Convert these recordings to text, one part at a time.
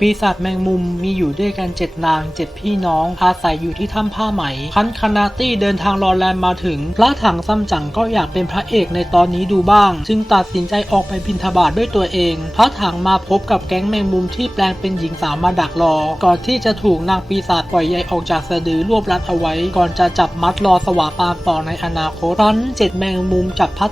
ปีศาจแมงมุมมีอยู่ด้วยกันเจ็ดนางเจ็ดพี่น้องอาศัยอยู่ที่ถ้ำผ้าไหมพันคานาตี้เดินทางรอแลนมาถึง พระถังซัมจั๋งก็อยากเป็นพระเอกในตอนนี้ดูบ้าง จึงตัดสินใจออกไปบินทบาทด้วยตัวเอง พระถังมาพบกับแก๊งแมงมุมที่แปลงเป็นหญิงสาวมาดักรอ ก่อนที่จะถูกนางปีศาจปล่อยใยออกจากสะดือรวบรัดเอาไว้ ก่อนจะจับมัดรอสวาปามต่อในอนาคตครั้นเจ็ดแมงมุมจับพระ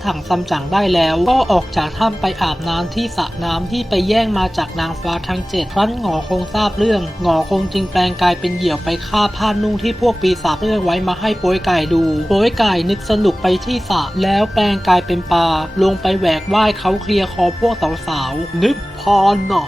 ถังซัมจั๋งได้แล้ว ก็ออกจากถ้ำไปอาบน้ำที่สระน้ำที่ไปแย่งมาจากนางฟ้าทั้งเจ็ดครั้นหงอคงทราบเรื่อง หงอคงจึงแปลงกายเป็นเหยี่ยวไปฆ่าผ้านุ่งที่พวกปีศาจเลือกไว้มาให้โป้ยไก่ดู โป้ยไก่นึกสนุกไปที่สระแล้วแปลงกายเป็นปลา ลงไปแหวกว่ายเขาเคลียร์คอพวกสาวๆนิพพานน่ะ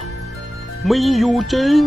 มีอยู่จริง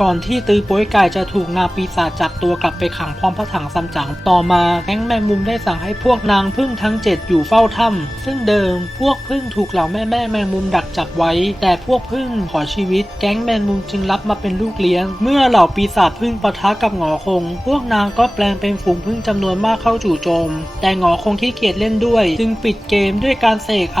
ก่อนที่ตือโป้ยไก่จะถูกนางปีศาจจับตัวกลับไปขังพร้อมพระถังซัมจั๋งต่อมาแก๊งแมงมุมได้สั่งให้พวกนางพึ่งทั้งเจ็ดอยู่เฝ้าถ้ำซึ่งเดิมพวกพึ่งถูกเหล่าแม่แม่แมงมุมดักจับไว้ แต่พวกพึ่งขอชีวิต แก๊งแมงมุมจึงรับมาเป็นลูกเลี้ยง เมื่อเหล่าปีศาจพึ่งปะทะกับหงอคง พวกนางก็แปลงเป็นฝูงพึ่งจำนวนมากเข้าจู่โจม แต่หงอคงที่เกียจเล่นด้วย จึงปิดเกมด้วยการเสกเ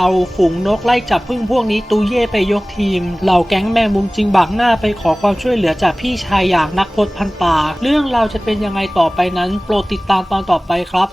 อาฝูงนกไล่จับพึ่งพวกนี้ตูเย่ไปยกทีม เหล่าแก๊งแมงมุมจึงบักหน้าไปขอความช่วยเหลือจากพี่ชายอย่างนักพจน์พันป่า เรื่องราวจะเป็นยังไงต่อไปนั้น โปรดติดตามตอนต่อไปครับ